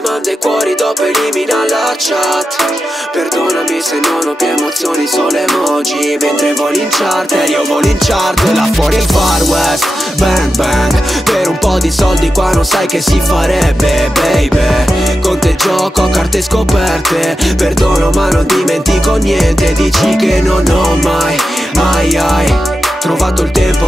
gioco elimina la chat. Perdonami se non ho più emozioni, solo emoji. Mentre voli in charter, io volo in charter Là fuori il far west, bang bang Per un po' di soldi qua non sai che si farebbe, baby. Con te gioco carte scoperte. Perdono ma non dimentico niente Dici che non ho mai, ai ai Trovato il tempo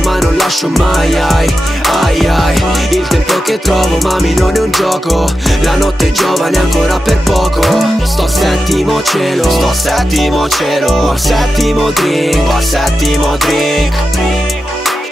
ma non lascio mai ai, ai ai Il tempo trovo mami non un gioco. La notte è giovane ancora per poco. Sto al settimo cielo Sto al settimo cielo. Al settimo drink Al settimo drink.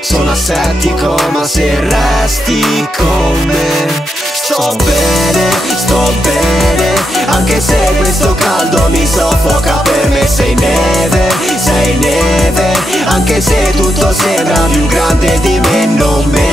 Sono asettico ma se resti con me Sto bene, sto bene. Anche se questo caldo mi soffoca Per me sei neve, sei neve. Anche se tutto sembra più grande di me Non me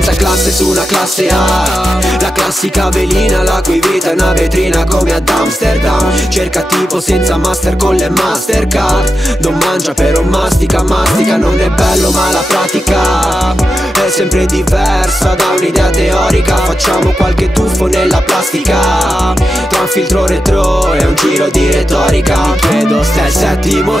classe su una classe A. La classica velina la cui vita è una vetrina come ad Amsterdam. Cerca tipo senza master con le mastercard. Non mangia però mastica, mastica Non è bello ma la pratica È sempre diversa da un'idea teorica. Facciamo qualche tuffo nella plastica. Tra un filtro retro e un giro di retorica. Ti chiedo stai al settimo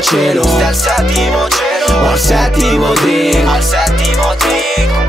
cielo? Stai al settimo cielo? O al settimo drink. Al settimo drink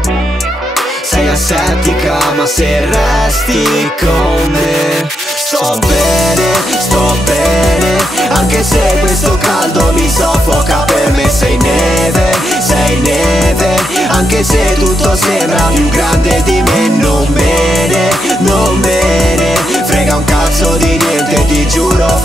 sei asettica ma se resti con me Sto bene, sto bene. Anche se questo caldo mi soffoca Per me sei neve, sei neve. Anche se tutto sembra più grande di me Non me ne, non me ne Frega un cazzo di niente Ti giuro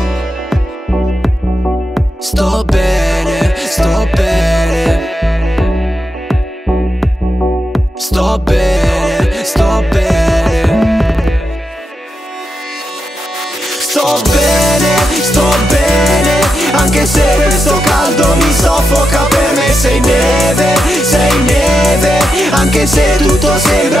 Sto bene, sto bene Anche se questo caldo mi soffoca Per me. Sei neve, sei neve Anche se tutto sembra